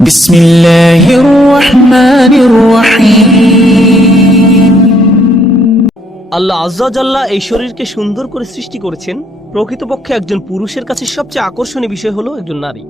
بسم الله الرحمن الرحيم আল্লাহ আজ্জাজাল্লাহ এই শরীরকে সুন্দর করে সৃষ্টি করেছেন প্রকৃতপক্ষে একজন পুরুষের কাছে সবচেয়ে আকর্ষণীয় বিষয় হলো একজন নারী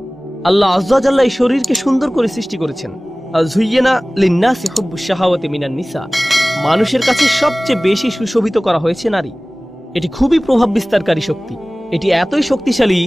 আল্লাহ আজ্জাজাল্লাহ এই শরীরকে সুন্দর করে সৃষ্টি করেছেন আর ঝুইয়েনা লিন্নাসি হব্বু শাহাওয়াতে মিনান নিসা মানুষের কাছে সবচেয়ে বেশি সুশোভিত করা হয়েছে নারী এটি খুবই প্রভাব বিস্তারকারী শক্তি এটি এতই শক্তিশালী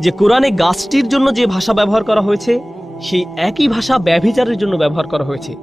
যে কোরআনে গাছটির জন্য যে ভাষা ব্যবহার করা হয়েছে সেই একই ভাষা ব্যভিচারের জন্য ব্যবহার করা হয়েছে।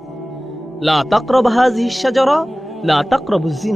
লা তাকরব হাযিহিশ শাজারা, লা তাকরবুজ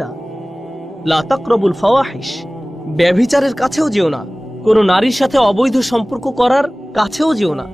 লা তাকরবুল ফাওয়াহিশ। ব্যভিচারের কাছেও যেও না। কোনো নারীর সাথে অবৈধ সম্পর্ক করার কাছেও যেও না।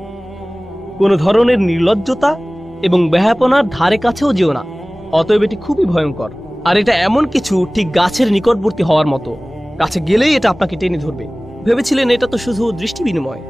কোনো ধরনের নির্লজ্জতা এবং ব্যাহাপনার ধারে কাছেও যেও না। অতএব এটি খুবই ভয়ঙ্কর। আর এটা এমন কিছু ঠিক গাছের নিকটবর্তী হওয়ার মতো। কাছে গেলেই এটা আপনাকে টেনে ধরবে। ভেবেছিলেন এটা তো শুধু দৃষ্টি বিনিময়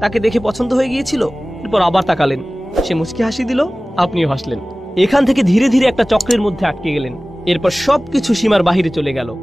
তাকে দেখে পছন্দ হয়ে গিয়েছিল? এরপর আবার তাকালেন। সে মুচকি হাসি দিল, আপনিও হাসলেন। এখান থেকে ধীরে ধীরে একটা চক্রের মধ্যে আটকে গেলেন। এরপর সবকিছু সীমার বাহিরে চলে গেল।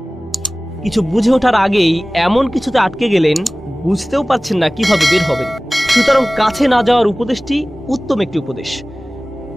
কিছু বুঝে ওঠার আগেই এমন কিছুতে আটকে গেলেন, বুঝতেও পারছেন না কীভাবে বের হবেন। সুতরাং কাছে না যাওয়ার উপদেশটি উত্তম একটি উপদেশ।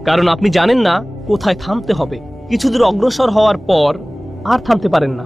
কারণ আপনি জানেন না কোথায় থামতে হবে। কিছু দূর অগ্রসর হওয়ার পর আর থামতে পারেন না।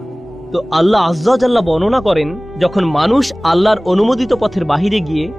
তো আল্লাহ আজ্জাল্লাহ বর্ণনা করেন, যখন মানুষ আল্লাহর অনুমোদিত পথের বাহিরে গিয়ে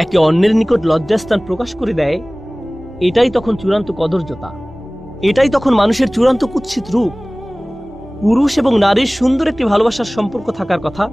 একে অন্যের নিকট লজ্জাস্থান প্রকাশ করে দেয়, এটাই তখন চূড়ান্ত কদর্যতা। এটাই তখন মানুষের চূড়ান্ত কুৎসিত রূপ। পুরুষ এবং নারীর সুন্দর একটি ভালোবাসার সম্পর্ক থাকার কথা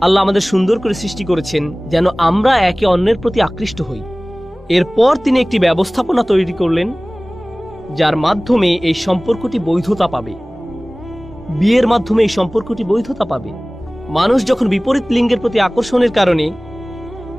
আল্লাহ আমাদের সুন্দর করে সৃষ্টি করেছেন, যেন আমরা একে অন্যের প্রতি আকৃষ্ট হই। এরপর তিনি একটি ব্যবস্থাপনা তৈরি করলেন, যার মাধ্যমে এই সম্পর্কটি বৈধতা পাবে। বিয়ের মাধ্যমে এই সম্পর্কটি বৈধতা পাবে। মানুষ যখন বিপরীত লিঙ্গের প্রতি আকর্ষণের কারণে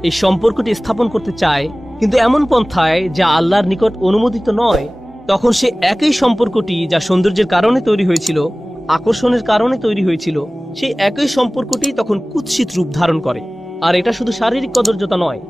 এই সম্পর্কটি স্থাপন করতে চায়। কিন্তু এমন পন্থায় যা আল্লাহর নিকট অনুমোদিত নয়, তখন সে একই সম্পর্কটি যা সৌন্দর্যের কারণে তৈরি হয়েছিল, আকর্ষণের কারণে তৈরি হয়েছিল, সেই একই সম্পর্কটি তখন কুৎসিত রূপ ধারণ করে। আর এটা শুধু শারীরিক কদর্যতা নয়।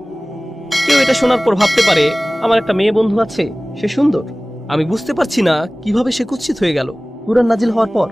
কেউ এটা শোনার পর ভাবতে পারে, আমার একটা মেয়ে বন্ধু আছে, সে সুন্দর। আমি বুঝতে পারছি না কীভাবে সে কুৎসিত হয়ে গেল। কুরআন নাজিল হওয়ার পর।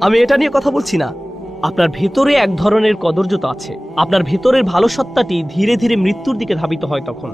আমি এটা নিয়ে কথা বলছি না। আপনার ভেতরে এক ধরনের কদর্যতা আছে। আপনার ভেতরের ভালো সত্তাটি ধীরে ধীরে মৃত্যুর দিকে ধাবিত হয় তখন।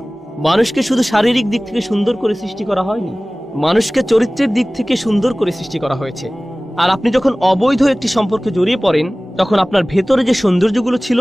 মানুষকে শুধু শারীরিক দিক থেকে সুন্দর করে সৃষ্টি করা হয়নি, মানুষকে চরিত্রের দিক থেকে সুন্দর করে সৃষ্টি করা হয়েছে। আর আপনি যখন অবৈধ একটি সম্পর্কে জড়িয়ে পড়েন, তখন আপনার ভেতরে যে সৌন্দর্যগুলো ছিল,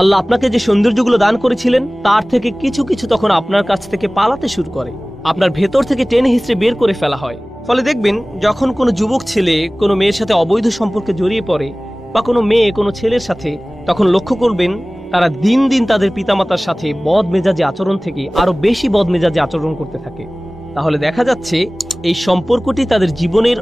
আল্লাহ আপনাকে যে সৌন্দর্যগুলো দান করেছিলেন, তার থেকে কিছু কিছু তখন আপনার কাছ থেকে পালাতে শুরু করে। আপনার ভেতর থেকে টেনে হিসেবে বের করে ফেলা হয়। ফলে দেখবেন, যখন কোনো যুবক ছেলে কোনো মেয়ের সাথে অবৈধ সম্পর্কে জড়িয়ে পড়ে বা কোনো মেয়ে কোনো ছেলের সাথে, তখন লক্ষ্য করবেন, তারা দিন দিন তাদের পিতামাতার সাথে বদ মেজাজে আচরণ থেকে আরও বেশি বদ মেজাজে আচরণ করতে থাকে। তাহলে দেখা যাচ্ছে, এই সম্পর্কটি তাদের জীবনের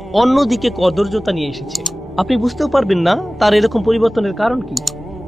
অন্যদিকে কদর্যতা নিয়ে এসেছে। আপনি বুঝতেও পারবেন না, তার এরকম পরিবর্তনের কারণ কি?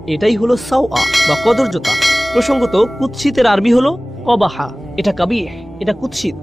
এটাই হলো সাওয়া, বা কদর্যতা। প্রসঙ্গত, কুৎসিতের আরবি হলো কবাহা, এটা কাবিহ। এটা কুৎসিত।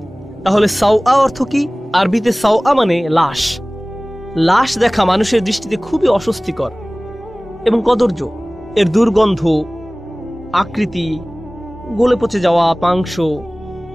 তাহলে সাওয়া অর্থ কি? আরবিতে সাওয়া মানে লাশ। লাশ দেখা মানুষের দৃষ্টিতে খুবই অস্বস্তিকর এবং কদর্য। এর দুর্গন্ধ, আকৃতি, গলে পচে যাওয়া মাংস,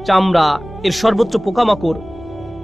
চামড়া, এর সর্বত্র পোকামাকড়,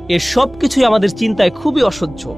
এর সব কিছুই আমাদের চিন্তায় খুবই অসহ্য।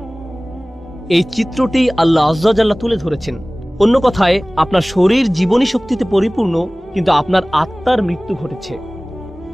এই চিত্রটি আল্লাহ আজ্জাল্লাহ তুলে ধরেছেন। অন্য কথায়, আপনার শরীর জীবনী শক্তিতে পরিপূর্ণ, কিন্তু আপনার আত্মার মৃত্যু ঘটেছে।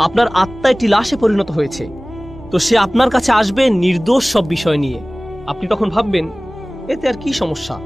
আপনার আত্মা একটি লাশে পরিণত হয়েছে। তো সে আপনার কাছে আসবে নির্দোষ সব বিষয় নিয়ে। আপনি তখন ভাববেন, এতে আর কি সমস্যা?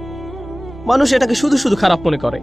মানুষ এটাকে শুধু শুধু খারাপ মনে করে।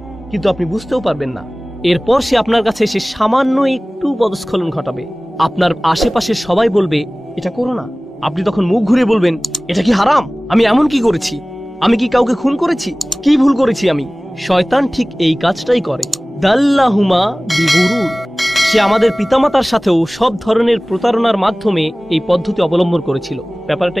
কিন্তু আপনি বুঝতেও পারবেন না। এরপর সে আপনার কাছে এসে সামান্য একটু পদস্খলন ঘটাবে। আপনার আশেপাশে সবাই বলবে, এটা করো না। আপনি তখন মুখ ঘুরে বলবেন, এটা কি হারাম? আমি এমন কি করেছি? আমি কি কাউকে খুন করেছি? কি ভুল করেছি আমি? শয়তান ঠিক এই কাজটাই করে। দাল্লাহুমা বিগুরুর। সে আমাদের পিতামাতার সাথেও সব ধরনের প্রতারণার মাধ্যমে এই পদ্ধতি অবলম্বন করেছিল। ব্যাপারটা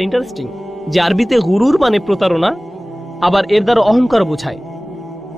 ইন্টারেস্টিং যে আরবিতে গুরুর মানে প্রতারণা, আবার এর দ্বারা অহংকার বোঝায়।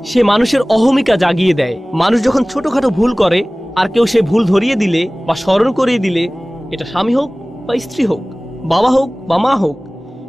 সে মানুষের অহমিকা জাগিয়ে দেয়। মানুষ যখন ছোটখাটো ভুল করে, আর কেউ সে ভুল ধরিয়ে দিলে বা স্মরণ করিয়ে দিলে, এটা স্বামী হোক বা স্ত্রী হোক, বাবা হোক বা মা হোক,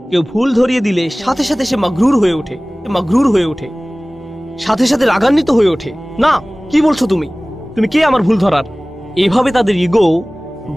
কেউ ভুল ধরিয়ে দিলে সাথে সাথে সে মাগরুর হয়ে ওঠে মাগরুর হয়ে ওঠে। সাথে সাথে রাগান্বিত হয়ে ওঠে। না, কি বলছো তুমি? তুমি কে আমার ভুল ধরার? এভাবে তাদের ইগো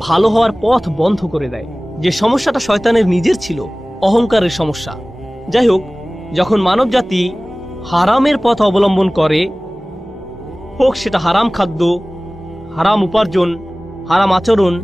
ভালো হওয়ার পথ বন্ধ করে দেয়। যে সমস্যাটা শয়তানের নিজের ছিল, অহংকারের সমস্যা। যাই হোক, যখন মানব জাতি হারামের পথ অবলম্বন করে, হোক সেটা হারাম খাদ্য, হারাম উপার্জন, হারাম আচরণ,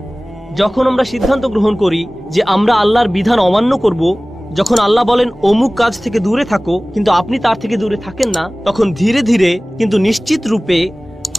যখন আমরা সিদ্ধান্ত গ্রহণ করি যে আমরা আল্লাহর বিধান অমান্য করব, যখন আল্লাহ বলেন, অমুক কাজ থেকে দূরে থাকো, কিন্তু আপনি তার থেকে দূরে থাকেন না, তখন ধীরে ধীরে কিন্তু নিশ্চিত রূপে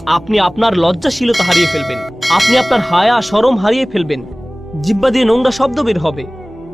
আপনি আপনার লজ্জাশীলতা হারিয়ে ফেলবেন। আপনি আপনার হায়া, সরম হারিয়ে ফেলবেন। জিব্বা দিয়ে নোংরা শব্দ বের হবে।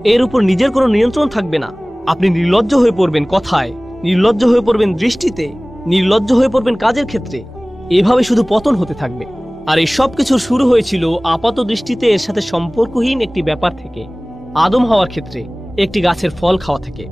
এর উপর নিজের কোনো নিয়ন্ত্রণ থাকবে না। আপনি নির্লজ্জ হয়ে পড়বেন কথায়। নির্লজ্জ হয়ে পড়বেন দৃষ্টিতে। নির্লজ্জ হয়ে পড়বেন কাজের ক্ষেত্রে। এভাবে শুধু পতন হতে থাকবে। আর এই সব কিছুর শুরু হয়েছিল আপাত দৃষ্টিতে এর সাথে সম্পর্কহীন একটি ব্যাপার থেকে। আদম হওয়ার ক্ষেত্রে, একটি গাছের ফল খাওয়া থেকে।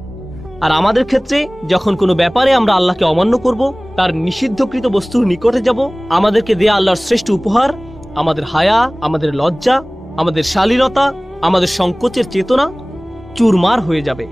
আর আমাদের ক্ষেত্রে যখন কোনো ব্যাপারে আমরা আল্লাহকে অমান্য করব, তার নিষিদ্ধকৃত বস্তুর নিকটে যাব, আমাদেরকে দেয়া আল্লাহর শ্রেষ্ঠ উপহার, আমাদের হায়া, আমাদের লজ্জা, আমাদের শালীনতা, আমাদের সংকোচের চেতনা চুরমার হয়ে যাবে।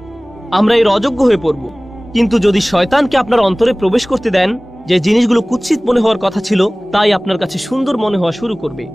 আমরা এর অযোগ্য হয়ে পড়ব। কিন্তু যদি শয়তানকে আপনার অন্তরে প্রবেশ করতে দেন, যে জিনিসগুলো কুৎসিত মনে হওয়ার কথা ছিল, তাই আপনার কাছে সুন্দর মনে হওয়া শুরু করবে।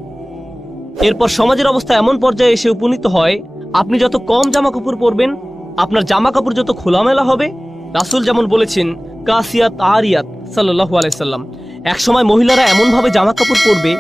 এরপর সমাজের অবস্থা এমন পর্যায়ে এসে উপনীত হয়, আপনি যত কম জামা কাপড় পরবেন আপনার জামা কাপড় যত খোলামেলা হবে, রাসুল যেমন বলেছেন, কাসিয়াত আরিয়াত সাল্লাহ আলাইসাল্লাম এক সময় মহিলারা এমনভাবে জামা কাপড় পরবে,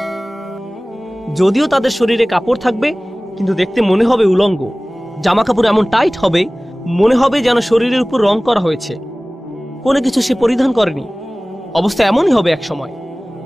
যদিও তাদের শরীরে কাপড় থাকবে, কিন্তু দেখতে মনে হবে উলঙ্গ। জামা কাপড় এমন টাইট হবে, মনে হবে যেন শরীরের উপর রং করা হয়েছে। কোনো কিছু সে পরিধান করেনি। অবস্থা এমনই হবে এক সময়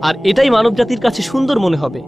আর এটাই মানবজাতির কাছে সুন্দর মনে হবে।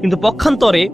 কিন্তু পক্ষান্তরে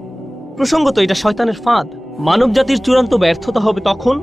প্রসঙ্গত এটা শয়তানের ফাঁদ। মানবজাতির চূড়ান্ত ব্যর্থতা হবে তখন,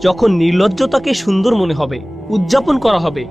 যখন নির্লজ্জতাকে সুন্দর মনে হবে, উদযাপন করা হবে।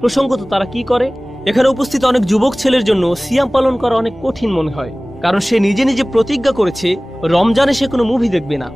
প্রসঙ্গত তারা কি করে? এখানে উপস্থিত অনেক যুবক ছেলের জন্য সিয়াম পালন করা অনেক কঠিন মনে হয়, কারণ সে নিজে নিজে প্রতিজ্ঞা করেছে, রমজানে সে কোনো মুভি দেখবে না।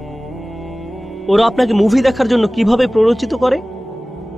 ওরা আপনাকে মুভি দেখার জন্য কীভাবে প্ররোচিত করে?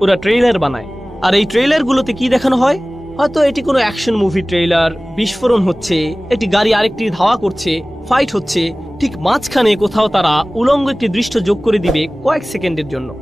ওরা ট্রেইলার বানায়। আর এই ট্রেইলারগুলোতে কি দেখানো হয়? হয়তো এটি কোনো অ্যাকশন মুভি, ট্রেইলার, বিস্ফোরণ হচ্ছে একটি গাড়ি আরেকটি ধাওয়া করছে, ফাইট হচ্ছে ঠিক মাঝখানে কোথাও তারা উলঙ্গ একটি দৃশ্য যোগ করে দিবে কয়েক সেকেন্ডের জন্য।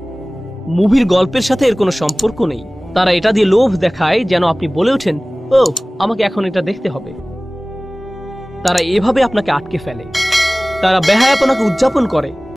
মুভির গল্পের সাথে এর কোনো সম্পর্ক নেই। তারা এটা দিয়ে লোভ দেখায় যেন আপনি বলে ওঠেন, ও, আমাকে এখন এটা দেখতে হবে। তারা এভাবে আপনাকে আটকে ফেলে। তারা বেহায়াপনাকে উদযাপন করে।